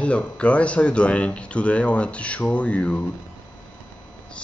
Hello guys, how you doing? Today I want to show you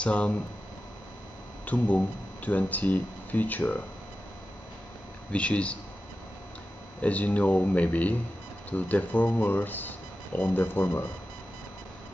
Toon Boom 20 feature which is as you know maybe to deformers on the deformer.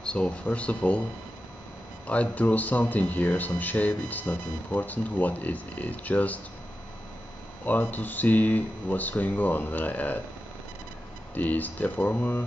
So first of all I draw something here some shape. It's not important what is it. Just I want to see what's going on when I add this deformer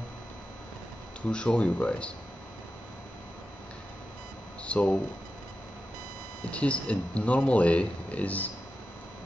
to show you guys. So it is a, normally is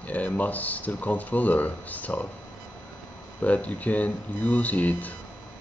a master controller stuff but you can use it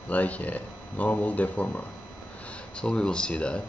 like a normal deformer. So we will see that.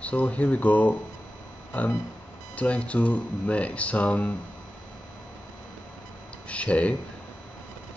So here we go. I'm trying to make some shape.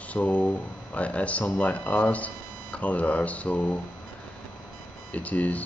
So I add some line art color so it is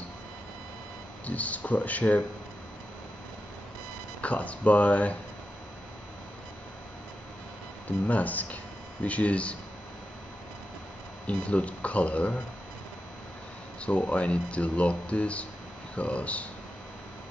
this shape cut by the mask which is include color. So I need to lock this because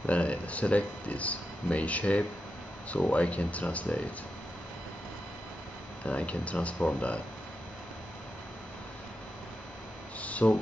when I select this main shape so I can translate. And I can transform that so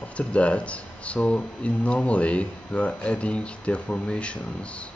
after that so in normally we are adding deformations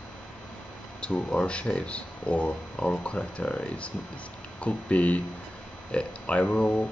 to our shapes or our character. It's, it could be a eyebrow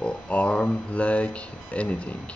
or arm leg anything.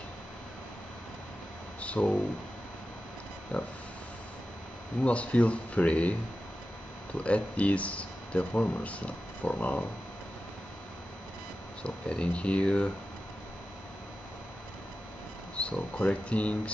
So yeah, you must feel free to add these deformers for now so adding here. So correcting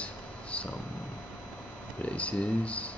some places.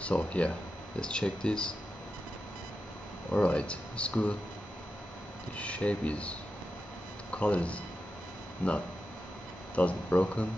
So yeah let's check this. Alright it's good. The shape is the color is not doesn't broken.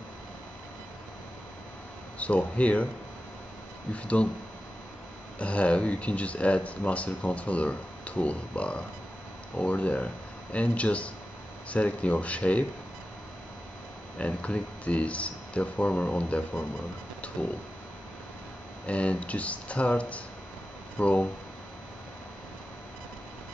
So here if you don't have you can just add master controller toolbar over there. And just select your shape and click this deformer on deformer tool. And just start from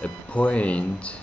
a point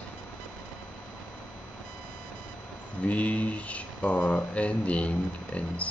which are ending and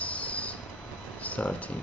starting.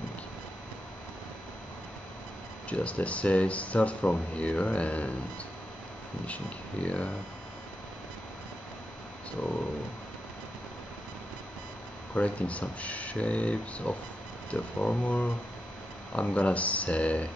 Just let's say start from here and finishing here. So correcting some shapes of the former I'm gonna say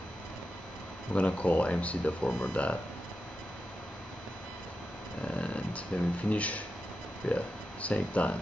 I'm gonna call MC deformer that. And when we finish. Yeah same time.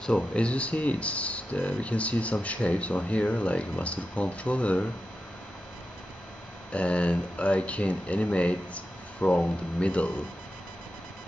So as you see it's uh, we can see some shapes on here like master controller. And I can animate from the middle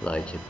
like a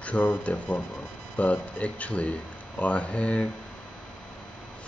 curved deformer. But actually I have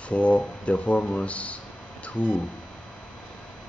four deformers too.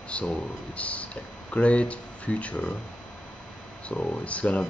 So it's a great feature so it's gonna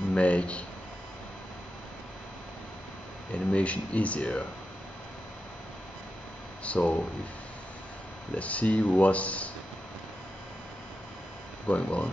make animation easier. So if let's see what's going on.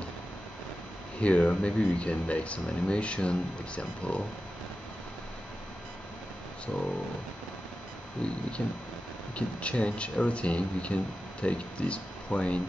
Here maybe we can make some animation example. So we, we can we can change everything. We can take this point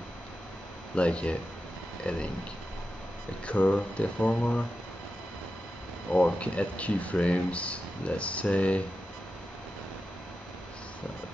like a adding a curve deformer or we can add keyframes let's say.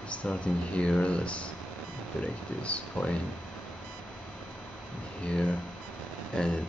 Starting here let's break this point here and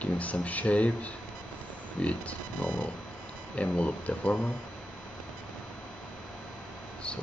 giving some shapes with normal envelope deformer. So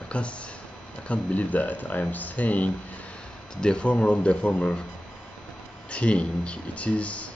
I can't I can't believe that I am saying the deformer on deformer thing it is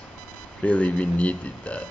really we needed that.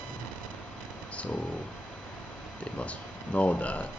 So they must know that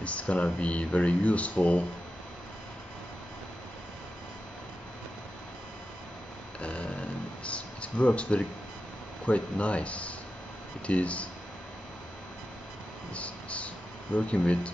it's gonna be very useful. And it works very quite nice. It is it's, it's working with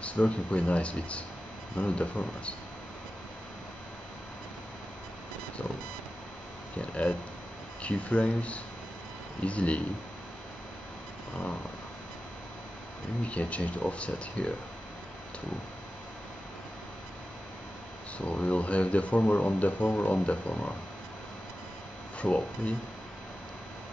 it's working quite nice with none of so you can add keyframes easily. Ah maybe we can change the offset here too. So we'll have deformer on deformer on deformer probably.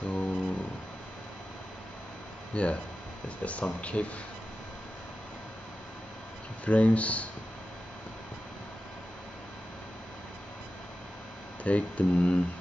So yeah there's some key frames. Take them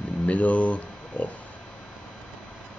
in the middle of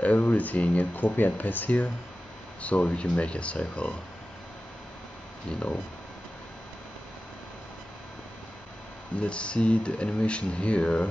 everything and copy and paste here so we can make a circle you know. Let's see the animation here.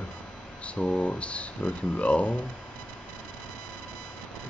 So it's working well.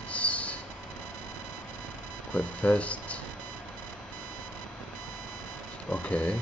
It's quite fast. Okay.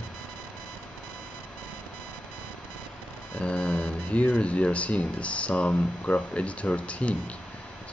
And here we are seeing this some graph editor thing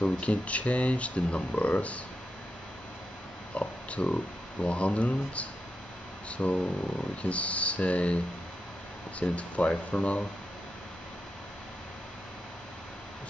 so we can change the numbers up to 100 so we can say 75 for now.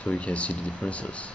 So you can see the differences.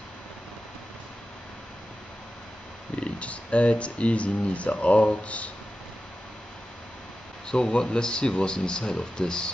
We just add easy needs out. So what let's see what's inside of this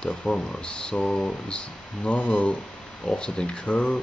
the deformers so it's normal offset and curve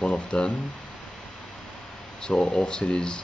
one of them. So offset is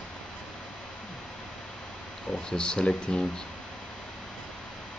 offset selecting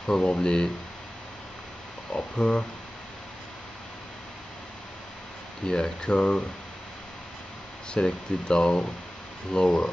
probably upper. Yeah curve selected down lower.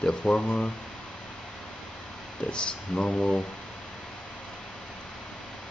The former that's normal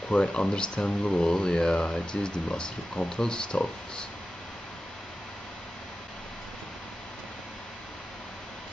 quite understandable. Yeah it is the master control stuff.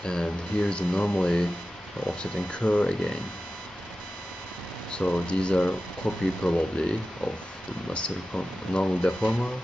And here's the normally offset and curve again. So these are copy probably of the master normal deformer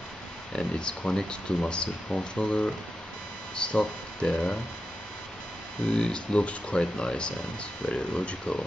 and it's connected to master controller stuff there. It looks quite nice and very logical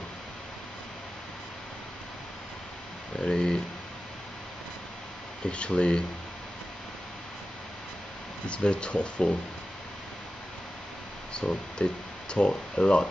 very actually it's very thoughtful. So they thought a lot.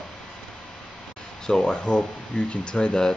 So I hope you can try that.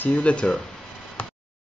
See you later.